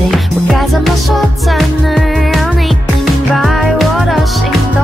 我该怎么说才能让你明白我的心动？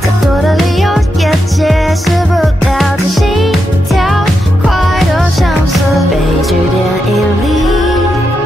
再多的理由也解释不了这心跳快得像是悲剧电影里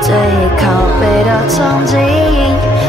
最靠背的场景。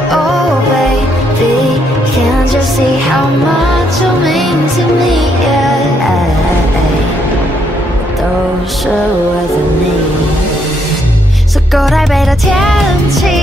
Oh baby，can't you see how much you mean to me？、Yeah. 都是为了你。So go to bed. 的天气。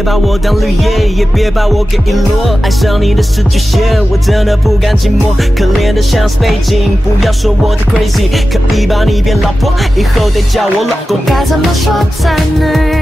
别把我当绿叶，也别把我给遗落。爱上你的是巨蟹，我真的不甘寂寞。可怜的像是背景，不要说我太 crazy，可以把你变老婆，以后得叫我老公。该怎么说才能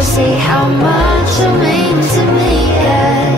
can't you see how much you mean to me? Yeah,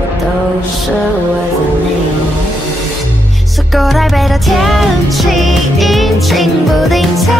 我都是为了你。是够台北的天气阴晴不定，太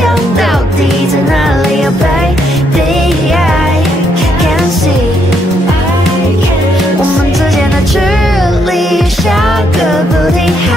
阳到底在哪里？Oh baby I can see，我们之间的距离下个不停，还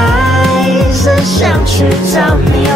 是想去找你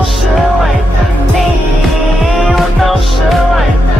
都是为了你，我都是为了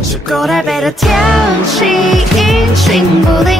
你。是够台北的天气阴晴不定，